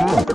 Wow.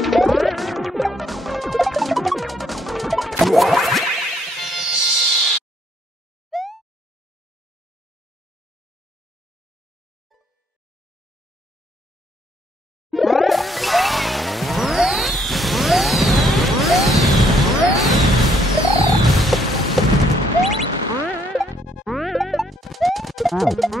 Oh.